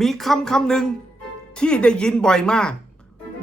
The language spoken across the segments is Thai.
มีคำคำหนึ่งที่ได้ยินบ่อยมาก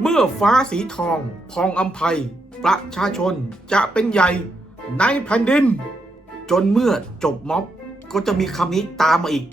เมื่อฟ้าสีทอง พองอัมภัย ประชาชนจะเป็นใหญ่ในแผ่นดิน จนเมื่อจบม็อบก็จะมีคำนี้ตามมาอีก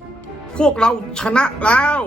พวกเราชนะแล้ว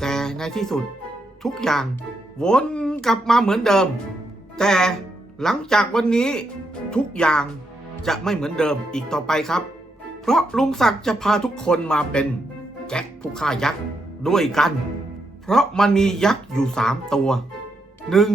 แต่ในที่สุดทุกอย่างวนกลับมาเหมือนเดิม แต่หลังจากวันนี้ทุกอย่างจะไม่เหมือนเดิมอีกต่อไปครับ เพราะลุงศักดิ์จะพาทุกคนมาเป็นแจ็คผู้ฆ่ายักษ์ ด้วยกัน เพราะมันมียักษ์อยู่สามตัว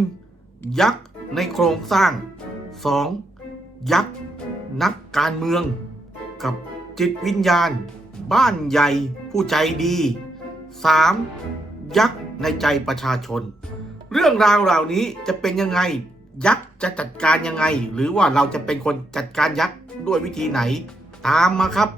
1. ยักษ์ในโครงสร้าง 2. ยักษ์นักการเมือง กับจิตวิญญาณ บ้านใหญ่ผู้ใจดี 3. ยักษ์ในใจประชาชน เรื่องราวเหล่านี้จะเป็นยังไง ยักษ์จะจัดการยังไง หรือว่าเราจะเป็นคนจัดการยักษ์ด้วยวิธีไหน ตามมาครับ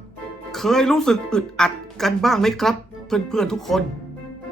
เคยรู้สึกอึดอัดกันบ้างไหมครับ เพื่อนๆทุกคน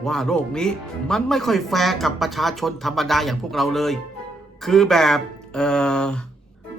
ว่าโลกนี้มันไม่ค่อยแฟร์กับประชาชนธรรมดาอย่างพวกเราเลย คือแบบเออ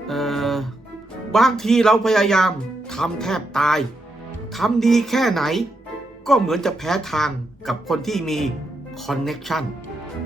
เออบางทีเราพยายามทำแทบตายทำดีแค่ไหน ก็เหมือนจะแพ้ทางกับคนที่มีคอนเน็ชัน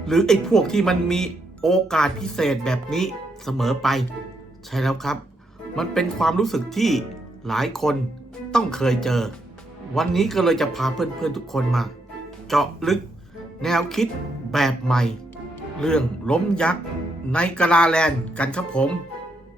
หรือไอ้พวกที่มันมีโอกาสพิเศษแบบนี้เสมอไป ใช่แล้วครับ มันเป็นความรู้สึกที่หลายคนต้องเคยเจอ วันนี้ก็เลยจะพาเพื่อนๆทุกคนมา เจาะลึกแนวคิดแบบใหม่ เรื่องล้มยักษ์ในกาลาแลนด์กันครับผม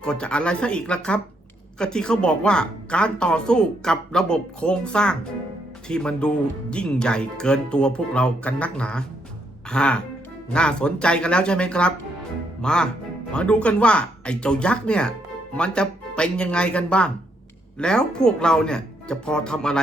ก็จะอะไรซะอีกละครับ ก็ที่เขาบอกว่าการต่อสู้กับระบบโครงสร้าง ที่มันดูยิ่งใหญ่เกินตัวพวกเรากันนักหนาฮ่าน่าสนใจกันแล้วใช่ไหมครับ มา มาดูกันว่าไอ้เจ้ายักษ์เนี่ย มันจะเป็นยังไงกันบ้าง แล้วพวกเราเนี่ยจะพอทำอะไร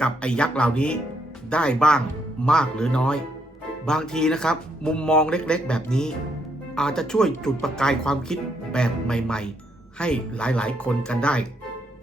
กับไอ้ยักษ์เหล่านี้ได้บ้างมากหรือน้อย บางทีนะครับ มุมมองเล็กๆ แบบนี้ อาจจะช่วยจุดประกายความคิดแบบใหม่ ๆ ให้หลายๆ คนกันได้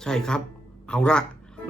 ใช่ครับ เอาละ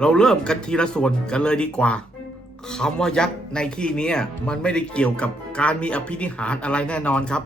เราเริ่มกันทีละส่วนกันเลยดีกว่าคำว่ายักษ์ในที่นี้มันไม่ได้เกี่ยวกับการมีอภินิหารอะไรแน่นอนครับ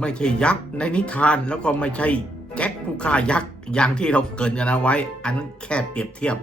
ไม่ใช่ยักษ์ในนิทานแล้วก็ไม่ใช่แจ็คผู้ฆ่ายักษ์อย่างที่เราเกินกันเอาไว้ อันนั้นแค่เปรียบเทียบ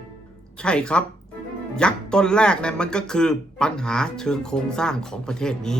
ใช่ครับ ยักษ์ต้นแรกเนี่ยมันก็คือปัญหาเชิงโครงสร้างของประเทศนี้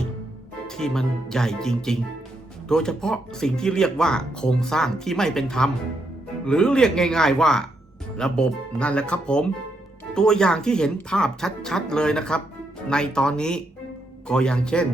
ที่มันใหญ่จริง ๆ โดยเฉพาะสิ่งที่เรียกว่าโครงสร้างที่ไม่เป็นธรรม หรือเรียกง่าย ๆว่า ระบบนั่นแหละครับผม ตัวอย่างที่เห็นภาพชัดๆเลยนะครับ ในตอนนี้ก็อย่างเช่น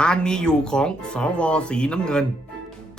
การมีอยู่ของสวสีน้ำเงิน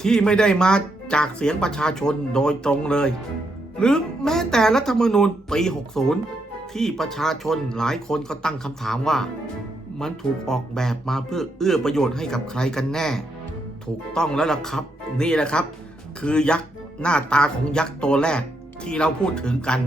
ที่ไม่ได้มาจากเสียงประชาชนโดยตรงเลย หรือแม้แต่รัฐธรรมนูญปี 60 ที่ประชาชนหลายคนก็ตั้งคำถามว่า มันถูกออกแบบมาเพื่อเอื้อประโยชน์ให้กับใครกันแน่ ถูกต้องแล้วล่ะครับ นี่แหละครับ คือยักษ์หน้าตาของยักษ์ตัวแรกที่เราพูดถึงกัน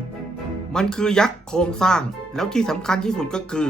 มันคือยักษ์โครงสร้างแล้วที่สำคัญที่สุดก็คือ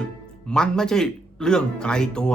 มันไม่ใช่เรื่องไกลตัว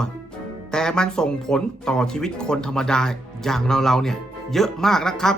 แต่มันส่งผลต่อชีวิตคนธรรมดาอย่างเราๆเนี่ยเยอะมากนะครับ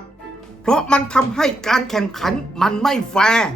เพราะมันทำให้การแข่งขันมันไม่แฟร์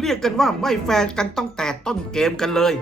เรียกกันว่าไม่แฟร์กันตั้งแต่ต้นเกมกันเลย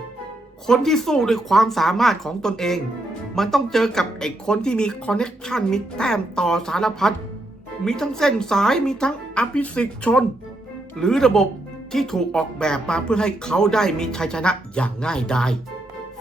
คนที่สู้ด้วยความสามารถของตนเอง มันต้องเจอกับไอ้คนที่มีคอนเน็ชันมีแต้มต่อสารพัด มีทั้งเส้นสายมีทั้งอภิสิทธิ์ชน หรือระบบที่ถูกออกแบบมาเพื่อให้เขาได้มีชัยชนะอย่างง่ายดาย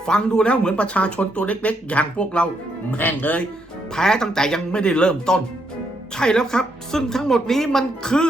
ฟังดูแล้วเหมือนประชาชนตัวเล็กๆ อย่างพวกเราแม่งเอ้ยแพ้ตั้งแต่ยังไม่ได้เริ่มต้น ใช่แล้วครับ ซึ่งทั้งหมดนี้มันคือ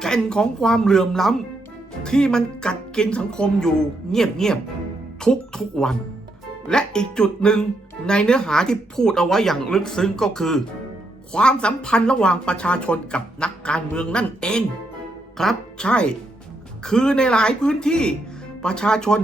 แก่นของความเหลื่อมล้ำ ที่มันกัดกินสังคมอยู่เงียบๆทุกทุกๆวัน และอีกจุดหนึ่งในเนื้อหาที่พูดเอาไว้อย่างลึกซึ้งก็คือ ความสัมพันธ์ระหว่างประชาชนกับนักการเมืองนั่นเอง ครับใช่ คือในหลายพื้นที่ประชาชน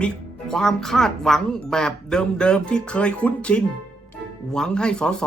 มีความคาดหวังแบบเดิมๆที่เคยคุ้นชิน หวังให้สส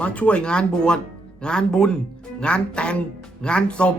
มาช่วยงานบวชงานบุญ งานแต่ง งานศพ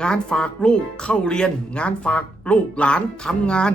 งานฝากลูกเข้าเรียน งานฝากลูกหลานทำงาน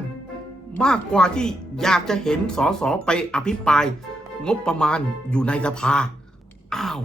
มากกว่าที่อยากจะเห็นสสไปอภิปราย งบประมาณอยู่ในสภา อ้าว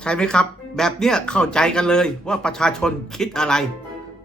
ใช่ไหมครับ แบบเนี้ยเข้าใจกันเลยว่าประชาชนคิดอะไร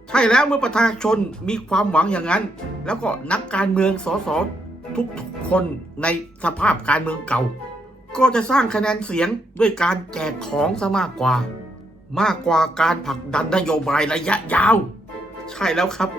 ใช่แล้วเมื่อประชาชนมีความหวังอย่างนั้น แล้วก็นักการเมืองสสทุกๆคนในสภาพการเมืองเก่า ก็จะสร้างคะแนนเสียงด้วยการแจกของซะมากกว่า มากกว่าการผลักดันนโยบายระยะยาว ใช่แล้วครับ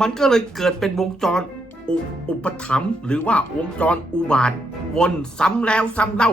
มันก็เลยเกิดเป็นวงจรอุอุปถัมภ์หรือว่าวงจรอุบาทวนซ้ำแล้วซ้ำเล่า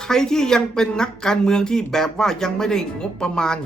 ใครที่ยังเป็นนักการเมืองที่แบบว่ายังไม่ได้งบประมาณ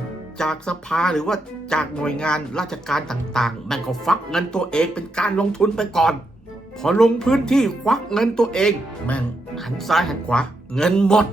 จากสภาหรือว่าจากหน่วยงานราชการต่างๆแม่งก็ฟักเงินตัวเองเป็นการลงทุนไปก่อน พอลงพื้นที่ควักเงินตัวเอง แม่งหันซ้ายหันขวา เงินหมด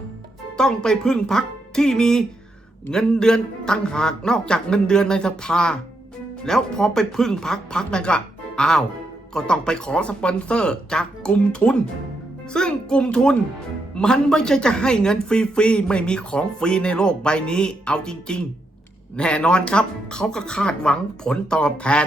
ต้องไปพึ่งพักที่มี เงินเดือนตั้งหากนอกจากเงินเดือนในสภา แล้วพอไปพึ่งพักพักนั่นก็อ้าว ก็ต้องไปขอสปอนเซอร์จากกลุ่มทุน ซึ่งกลุ่มทุน มันไม่ใช่จะให้เงินฟรีๆไม่มีของฟรีในโลกใบนี้เอาจริง ๆ แน่นอนครับเขาก็คาดหวังผลตอบแทน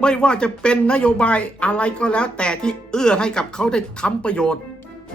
ไม่ว่าจะเป็นนโยบายอะไรก็แล้วแต่ที่เอื้อให้กับเขาได้ทำประโยชน์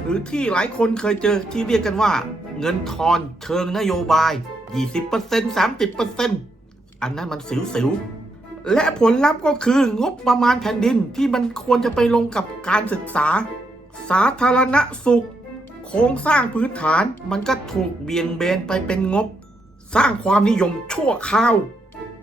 หรือที่หลายคนเคยเจอที่เรียกกันว่า เงินทอนเชิงนโยบาย 20% 30%อันนั้นมันสิวๆ และผลลัพธ์ก็คืองบประมาณแผ่นดินที่มันควรจะไปลงกับการศึกษา สาธารณสุข โครงสร้างพื้นฐานมันก็ถูกเบี่ยงเบนไปเป็นงบ สร้างความนิยมชั่วคราว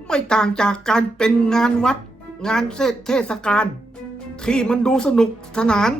ไม่ต่างจากการเป็นงานวัด งานเทศกาลที่มันดูสนุกสนาน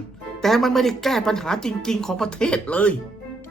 แต่มันไม่ได้แก้ปัญหาจริง ๆ ของประเทศเลย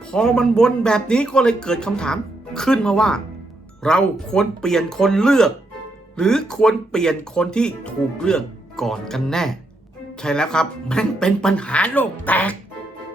พอมันวนแบบนี้ก็เลยเกิดคำถาม ขึ้นมาว่า เราควรเปลี่ยนคนเลือก หรือควรเปลี่ยนคนที่ถูกเลือกก่อนกันแน่ ใช่แล้วครับมันเป็นปัญหาโลกแตก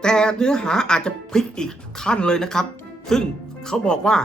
แต่เนื้อหาอาจจะพลิกอีกขั้นเลยนะครับ ซึ่งเขาบอกว่า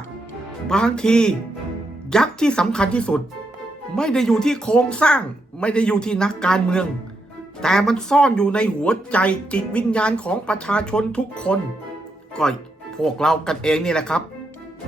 บางทียักษ์ที่สำคัญที่สุด ไม่ได้อยู่ที่โครงสร้าง ไม่ได้อยู่ที่นักการเมือง แต่มันซ่อนอยู่ในหัวใจจิตวิญญาณของประชาชนทุกคนก็พวกเรากันเองนี่แหละครับ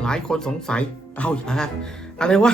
หลายคนสงสัย เอาอย่าอะไรวะ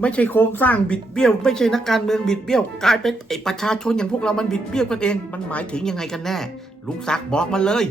ไม่ใช่โครงสร้างบิดเบี้ยว ไม่ใช่นักการเมืองบิดเบี้ยว กลายเป็นไอประชาชนอย่างพวกเรามันบิดเบี้ยวกันเอง มันหมายถึงยังไงกันแน่ ลุงศักบอกมาเลย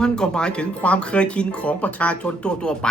มันก็หมายถึงความเคยชินของประชาชนตัวตัวไป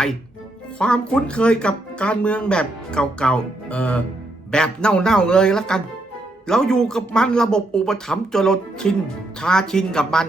ความคุ้นเคยกับการเมืองแบบเก่าๆ เออแบบเน่าๆเลยละกัน เราอยู่กับมันระบบอุปถัมภ์จนเราชินชาชินกับมัน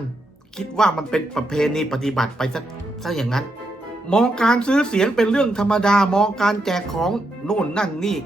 คิดว่ามันเป็นประเพณีปฏิบัติไปซะซะอย่างนั้น มองการซื้อเสียงเป็นเรื่องธรรมดามองการแจกของโน่นนั่นนี่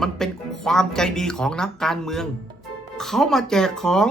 มันเป็นความใจดีของนักการเมือง เขามาแจกของ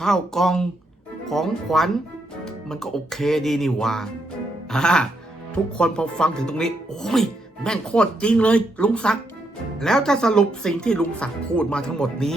ข้าวกล่องของขวัญ มันก็โอเคดีนี่ว่าอ่าทุกคนพอฟังถึงตรงนี้ โอ้ย แม่งโคตรจริงเลย ลุงศักดิ์แล้วถ้าสรุปสิ่งที่ลุงศักดิ์พูดมาทั้งหมดนี้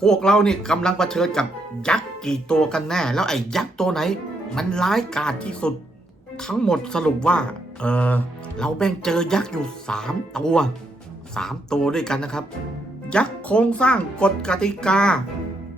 พวกเราเนี่ยกำลังเผชิญกับยักษ์กี่ตัวกันแน่ แล้วไอ้ยักษ์ตัวไหน มันร้ายกาจที่สุด ทั้งหมดสรุปว่า เออเราแบ่งเจอยักษ์อยู่สามตัวสามตัวด้วยกันนะครับ ยักษ์โครงสร้างกฎกติกา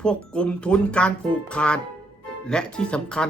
พวกกลุ่มทุนการผูกขาด และที่สำคัญ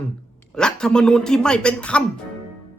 รัฐธรรมนูญที่ไม่เป็นธรรม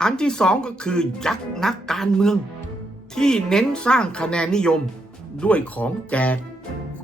อันที่สองก็คือยักษ์นักการเมือง ที่เน้นสร้างคะแนนนิยมด้วยของแจก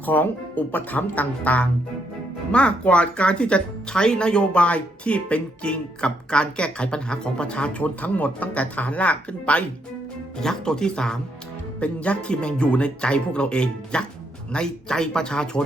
ของอุปถัมภ์ต่างๆ มากกว่าการที่จะใช้นโยบายที่เป็นจริงกับการแก้ไขปัญหาของประชาชนทั้งหมดตั้งแต่ฐานรากขึ้นไป ยักษ์ตัวที่สามเป็นยักษ์ที่แมงอยู่ในใจพวกเราเอง ยักษ์ในใจประชาชน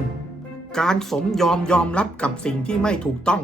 การสมยอมยอมรับกับสิ่งที่ไม่ถูกต้อง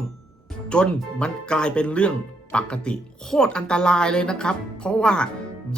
จนมันกลายเป็นเรื่องปกติ โคตรอันตรายเลยนะครับ เพราะว่า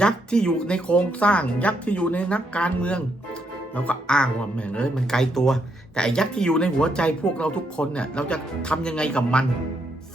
ยักษ์ที่อยู่ในโครงสร้าง ยักษ์ที่อยู่ในนักการเมือง เราก็อ้างว่าแม่งเอ้ยมันไกลตัว แต่ยักษ์ที่อยู่ในหัวใจพวกเราทุกคนเนี่ยเราจะทำยังไงกับมัน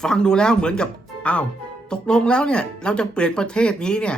ฟังดูแล้วเหมือนกับอ้าวตกลงแล้วเนี่ย เราจะเปลี่ยนประเทศนี้เนี่ย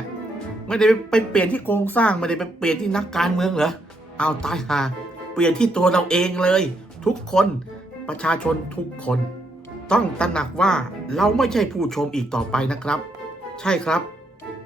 ไม่ได้ไปเปลี่ยนที่โครงสร้างไม่ได้ไปเปลี่ยนที่นักการเมืองเหรออ้าวตายหา เปลี่ยนที่ตัวเราเองเลย ทุกคนประชาชนทุกคน ต้องตระหนักว่าเราไม่ใช่ผู้ชมอีกต่อไปนะครับ ใช่ครับ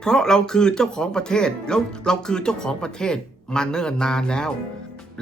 เพราะเราคือเจ้าของประเทศแล้วเราคือเจ้าของประเทศ มาเนิ่นนานแล้ว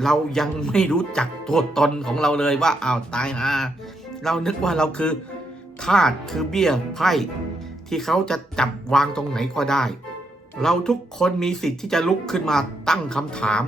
เรายังไม่รู้จักตัวตนของเราเลยว่าอ้าวตายฮาเรานึกว่าเราคือทาสคือเบี้ยไพ่ที่เขาจะจับวางตรงไหนก็ได้ เราทุกคนมีสิทธิ์ที่จะลุกขึ้นมาตั้งคำถาม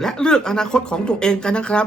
และเลือกอนาคตของตัวเองกันนะครับ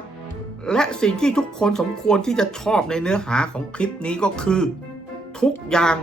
และสิ่งที่ทุกคนสมควรที่จะชอบในเนื้อหาของคลิปนี้ก็คือ ทุกอย่าง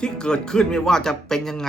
ที่เกิดขึ้นไม่ว่าจะเป็นยังไง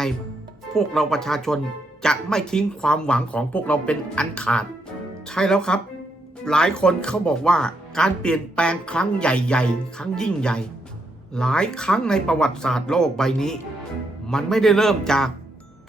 พวกเราประชาชน จะไม่ทิ้งความหวังของพวกเราเป็นอันขาด ใช่แล้วครับ หลายคนเขาบอกว่าการเปลี่ยนแปลงครั้งใหญ่ๆ ครั้งยิ่งใหญ่ หลายครั้งในประวัติศาสตร์โลกใบนี้ มันไม่ได้เริ่มจาก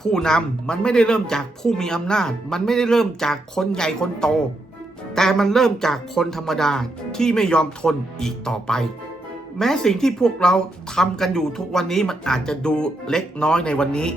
ผู้นำมันไม่ได้เริ่มจากผู้มีอำนาจ มันไม่ได้เริ่มจากคนใหญ่คนโต แต่มันเริ่มจากคนธรรมดาที่ไม่ยอมทนอีกต่อไป แม้สิ่งที่พวกเราทำกันอยู่ทุกวันนี้มันอาจจะดูเล็กน้อยในวันนี้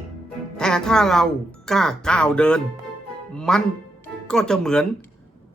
แต่ถ้าเรากล้าก้าวเดิน มันก็จะเหมือน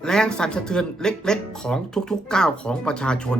แรงสั่นสะเทือนเล็กๆ ของทุกๆก้าวของประชาชน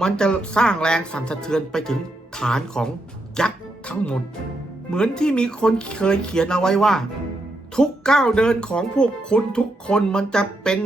มันจะสร้างแรงสั่นสะเทือนไปถึงฐานของยักษ์ทั้งหมด เหมือนที่มีคนเคยเขียนเอาไว้ว่า ทุกก้าวเดินของพวกคุณทุกคนมันจะเป็น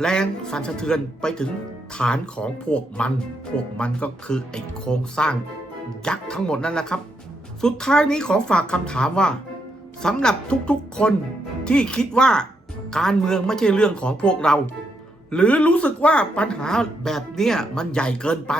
แรงสั่นสะเทือนไปถึงฐานของพวกมัน พวกมันก็คือไอโครงสร้างยักษ์ทั้งหมดนั่นแหละครับ สุดท้ายนี้ขอฝากคำถามว่าสำหรับทุกๆคนที่คิดว่าการเมืองไม่ใช่เรื่องของพวกเรา หรือรู้สึกว่าปัญหาแบบเนี้ยมันใหญ่เกินไป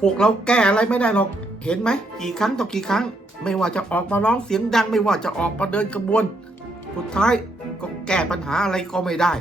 พวกเราแก้อะไรไม่ได้หรอก เห็นไหมกี่ครั้งต่อกี่ครั้ง ไม่ว่าจะออกมาร้องเสียงดัง ไม่ว่าจะออกมาเดินกระบวน สุดท้ายก็แก้ปัญหาอะไรก็ไม่ได้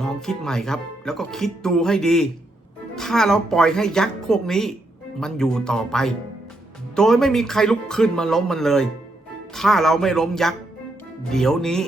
ลองคิดใหม่ครับ แล้วก็คิดดูให้ดี ถ้าเราปล่อยให้ยักษ์พวกนี้มันอยู่ต่อไป โดยไม่มีใครลุกขึ้นมาล้มมันเลย ถ้าเราไม่ล้มยักษ์ เดี๋ยวนี้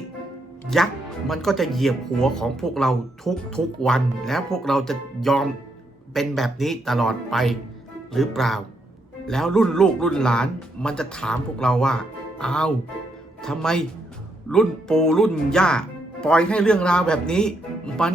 ยักษ์มันก็จะเหยียบหัวของพวกเราทุกทุกๆวัน แล้วพวกเราจะยอมเป็นแบบนี้ตลอดไปหรือเปล่า แล้วรุ่นลูกรุ่นหลานมันจะถามพวกเราว่า อ้าวทำไมรุ่นปู่รุ่นย่า ปล่อยให้เรื่องราวแบบนี้ มัน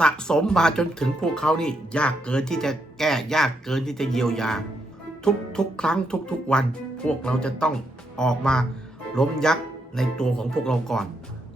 สะสมมาจนถึงพวกเขานี่ ยากเกินที่จะแก้ยากเกินที่จะเยียวยา ทุกทุกครั้งทุกทุกวัน พวกเราจะต้องออกมาล้มยักษ์ในตัวของพวกเราก่อน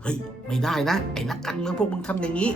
เฮ้ย ไม่ได้นะ ไอ้นักการเมืองพวกมึงทำอย่างนี้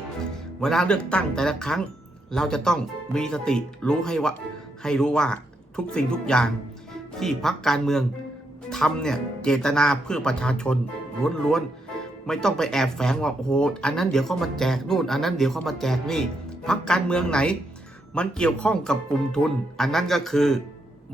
เวลาเลือกตั้งแต่ละครั้ง เราจะต้องมีสติรู้ให้ว่า ให้รู้ว่าทุกสิ่งทุกอย่าง ที่พักการเมืองทำเนี่ยเจตนาเพื่อประชาชนล้วนๆไม่ต้องไปแอบแฝงว่าโอ้โหอันนั้นเดี๋ยวเขามาแจกนู่น อันนั้นเดี๋ยวเขามาแจกนี่พักการเมืองไหน มันเกี่ยวข้องกับกลุ่มทุน อันนั้นก็คือ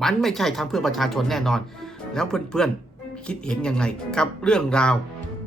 มันไม่ใช่ทำเพื่อประชาชนแน่นอน แล้วเพื่อนๆคิดเห็นยังไงกับเรื่องราว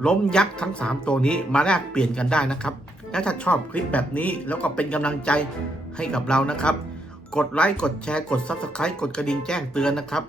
ล้มยักษ์ทั้ง 3 ตัวนี้มาแลกเปลี่ยนกันได้นะครับ และถ้าชอบคลิปแบบนี้แล้วก็เป็นกำลังใจให้กับเรานะครับ กดไลค์กดแชร์กด Subscribe กดกระดิ่งแจ้งเตือนนะครับ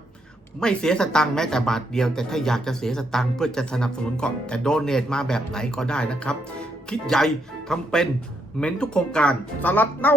ไม่เสียสตังค์แม้แต่บาทเดียว แต่ถ้าอยากจะเสียสตังค์เพื่อจะสนับสนุนก็แต่โดเนทมาแบบไหนก็ได้นะครับ คิดใหญ่ทำเป็นเม้นทุกโครงการสลัดเน่า